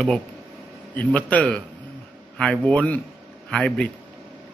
ระบบอินเวอร์เตอร์ไฮโวลต์ไฮบริด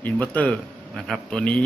อินเวอร์เตอร์นะครับ ตัวนี้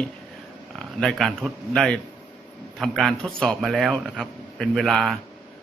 ได้การทดได้ทำการทดสอบมาแล้วนะครับ เป็นเวลา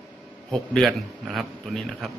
6 เดือนนะครับ ตัวนี้นะครับ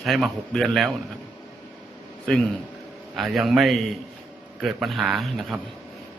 ใช้มา 6 เดือนแล้วนะครับ ซึ่งยังไม่เกิดปัญหานะครับ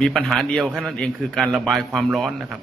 มีปัญหาเดียวแค่นั้นเองคือการระบายความร้อนนะครับ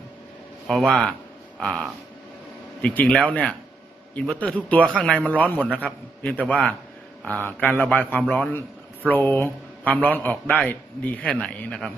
เพราะว่าจริงๆแล้วเนี่ย อินเวอร์เตอร์ทุกตัวข้างในมันร้อนหมดนะครับ เพียงแต่ว่าการระบายความร้อนโฟลความร้อนออกได้ดีแค่ไหนนะครับ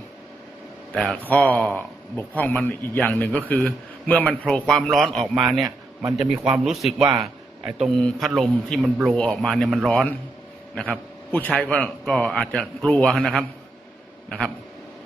แต่ข้อบกพร่องมันอีกอย่างหนึ่งก็คือ เมื่อมันโฟลความร้อนออกมาเนี่ย มันจะมีความรู้สึกว่าไอ้ตรงพัดลมที่มันโบลออกมาเนี่ยมันร้อนนะครับ ผู้ใช้ก็ก็อาจจะกลัวนะครับนะครับ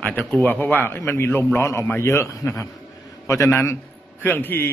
อาจจะกลัวเพราะว่ามันมีลมร้อนออกมาเยอะนะครับ เพราะฉะนั้นเครื่องที่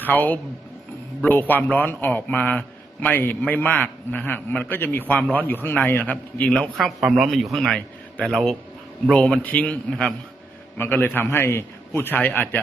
เขา โบลความร้อนออกมาไม่ไม่มากนะฮะมันก็จะมีความร้อนอยู่ข้างในนะครับ จริงแล้วข้าความร้อนมันอยู่ข้างใน แต่เราโบลมันทิ้งนะครับ มันก็เลยทำให้ผู้ใช้อาจจะ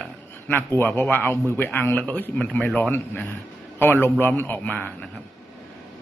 น่ากลัว เพราะว่าเอามือไปอังแล้วก็เอ้ยมันทำไมร้อนนะฮะเพราะมันลมร้อนมันออกมานะครับ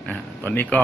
นะตอนนี้ก็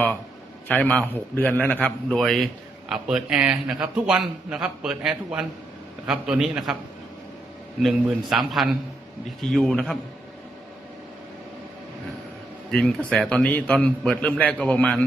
ใช้มาหกเดือนแล้วนะครับ โดยอ่าเปิดแอร์นะครับ ทุกวันนะครับ เปิดแอร์ทุกวันนะครับ ตัวนี้นะครับหนึ่งหมื่นสามพัน DTU นะครับ กินกระแสตอนนี้ตอนเปิดเริ่มแรกก็ประมาณ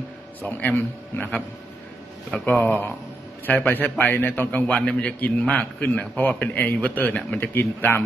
สองแอมป์นะครับ แล้วก็ใช้ไปใช้ไปในตอนกลางวันเนี่ยมันจะกินมากขึ้นนะเพราะว่าเป็นแอร์อินเวอร์เตอร์เนี่ยมันจะกินตาม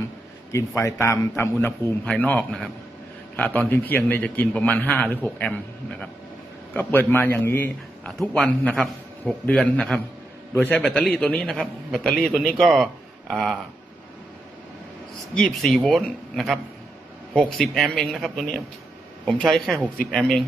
กินไฟตามตามอุณหภูมิภายนอกนะครับ ถ้าตอนเที่ยงเนี่ยจะกินประมาณห้าหรือหกแอมป์นะครับ ก็เปิดมาอย่างนี้ทุกวันนะครับหกเดือนนะครับ โดยใช้แบตเตอรี่ตัวนี้นะครับ แบตเตอรี่ตัวนี้ก็ยี่สิบสี่โวลต์นะครับหกสิบแอมป์เองนะครับตัวนี้ ผมใช้แค่หกสิบแอมป์เอง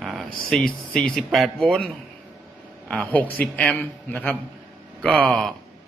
อ่าสี่สิบแปดโวลต์อ่าหกสิบแอมป์นะครับ ก็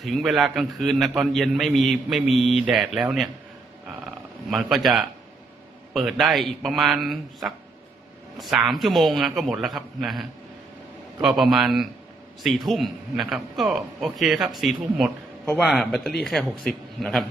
ถึงเวลากลางคืนนะตอนเย็นไม่มีไม่มีแดดแล้วเนี่ยอ่ามันก็จะเปิดได้อีกประมาณสักสามชั่วโมงนะก็หมดแล้วครับนะฮะก็ประมาณสี่ทุ่มนะครับ ก็โอเคครับสี่ทุ่มหมด เพราะว่าแบตเตอรี่แค่หกสิบนะครับ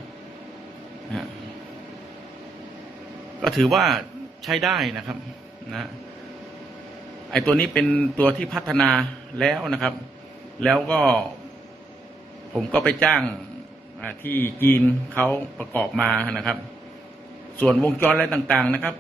ก็ถือว่า ใช้ได้นะครับนะไอตัวนี้เป็นตัวที่พัฒนาแล้วนะครับ แล้วก็ ผมก็ไปจ้างที่จีนเขาประกอบมานะครับ ส่วนวงจรอะไรต่างๆนะครับ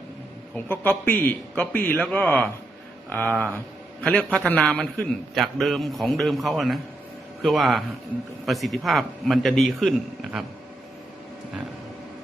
ผมก็ก๊อปปี้ก๊อปปี้แล้วก็เขาเรียกพัฒนามันขึ้นจากเดิมของเดิมเขาอะนะเพื่อว่าประสิทธิภาพมันจะดีขึ้นนะครับ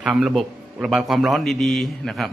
ทำระบบระบายความร้อนดี ๆ นะครับ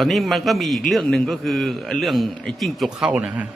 ตอนนี้มันก็มีอีกเรื่องหนึ่งก็คือเรื่องไอ้จิ้งจกเข้านะฮะ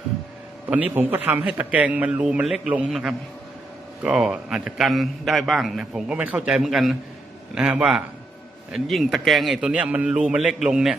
ตอนนี้ผมก็ทำให้ตะแกรงมันรูมันเล็กลงนะครับ ก็อาจจะกันได้บ้างนะผมก็ไม่เข้าใจเหมือนกันนะฮะว่ายิ่งตะแกรงไอ้ตัวเนี้ยมันรูมันเล็กลงเนี่ย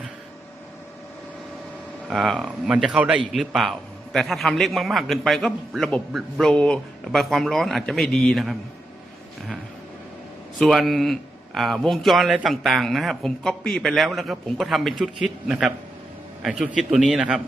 อ่ามันจะเข้าได้อีกหรือเปล่า แต่ถ้าทำเล็กมากๆเกินไปก็ระบบโบรระบายความร้อนอาจจะไม่ดีนะครับนะฮะส่วน วงจรอะไรต่างๆ นะครับผมก๊อปปี้ไปแล้วนะครับ ผมก็ทำเป็นชุดคิดนะครับชุดคิดตัวนี้นะครับ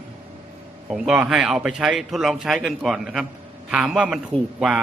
ผมก็ให้เอาไปใช้ทดลองใช้กันก่อนนะครับ ถามว่ามันถูกกว่า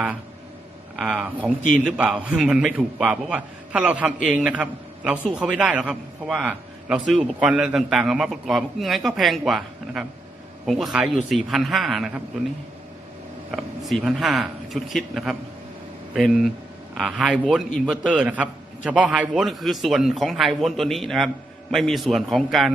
อของจีนหรือเปล่า มันไม่ถูกกว่า เพราะว่าถ้าเราทำเองนะครับ เราสู้เขาไม่ได้หรอกครับ เพราะว่าเราซื้ออุปกรณ์อะไรต่างๆมาประกอบยังไงก็แพงกว่านะครับ ผมก็ขายอยู่สี่พันห้านะครับ ตัวนี้ครับสี่พันห้าชุดคิดนะครับ เป็นไฮโวลต์อินเวอร์เตอร์นะครับ เฉพาะไฮโวลต์คือส่วนของไฮโวลต์ตัวนี้นะครับ ไม่มีส่วนของการ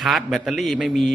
ชาร์จแบตเตอรี่ไม่มี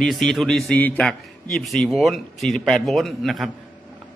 ดีซีทูดีซีจาก 24 โวลต์ 48 โวลต์นะครับ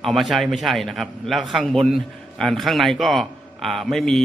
เอามาใช้ไม่ใช่นะครับ แล้วข้างบนข้างในก็ไม่มี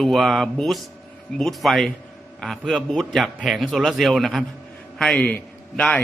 ตัวบูสต์บูสต์ไฟเพื่อบูสต์จากแผงโซลาร์เซลล์นะครับ ให้ได้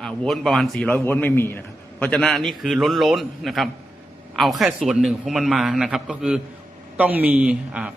อ่าโวลต์ประมาณ 400 โวลต์ไม่มีนะครับ เพราะฉะนั้นอันนี้คือล้นๆนะครับ เอาแค่ส่วนหนึ่งของมันมานะครับ ก็คือ ต้องมี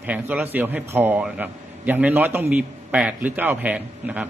แผงโซลาร์เซลล์ให้พอนะครับ อย่างน้อยๆต้องมี 8 หรือ 9 แผงนะครับ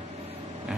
อ่า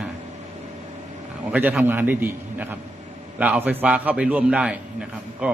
มันก็จะทำงานได้ดีนะครับ เราเอาไฟฟ้าเข้าไปร่วมได้นะครับ ก็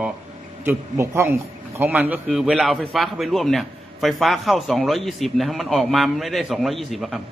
จุดบกพร่องของมันก็คือเวลาเอาไฟฟ้าเข้าไปร่วมเนี่ย ไฟฟ้าเข้า 220 นะครับ มันออกมามันไม่ได้ 220แล้วครับ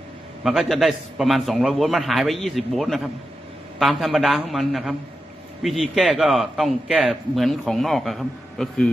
มันก็จะได้ประมาณ 200 โวลต์ มันหายไป 20 โวลต์นะครับ ตามธรรมดาของมันนะครับ วิธีแก้ก็ต้องแก้เหมือนของนอกอะครับ ก็คือ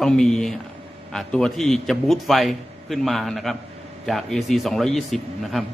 ต้องมี ตัวที่จะบูตไฟขึ้นมานะครับจาก AC 220 นะครับ